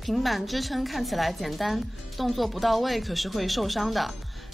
平板支撑看起来简单，动作不到位可是会受伤的。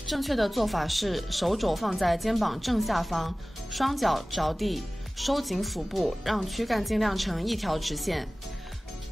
正确的做法是手肘放在肩膀正下方，双脚着地，收紧腹部，让躯干尽量成一条直线。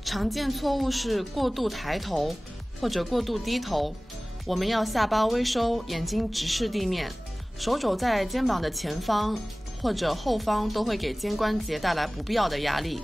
常见错误是过度抬头或者过度低头。我们要下巴微收，眼睛直视地面，手肘在肩膀的前方或者后方都会给肩关节带来不必要的压力。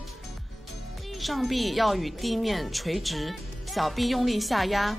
上臂要与地面垂直，小臂用力下压，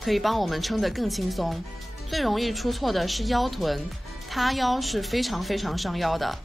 可以帮我们撑得更轻松。最容易出错的是腰臀，塌腰是非常非常伤腰的。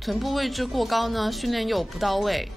臀部位置过高呢，训练又不到位。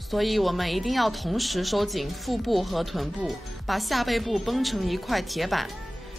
所以，我们一定要同时收紧腹部和臀部，把下背部绷成一块铁板。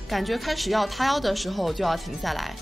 感觉开始要塌腰的时候，就要停下来。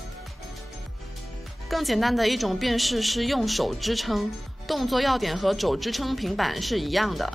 更简单的一种变式是用手支撑，动作要点和肘支撑平板是一样的。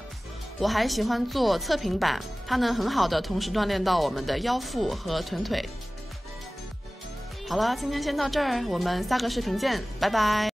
我还喜欢做侧平板，它能很好的同时锻炼到我们的腰腹和臀腿。好了，今天先到这儿，我们下个视频见，拜拜。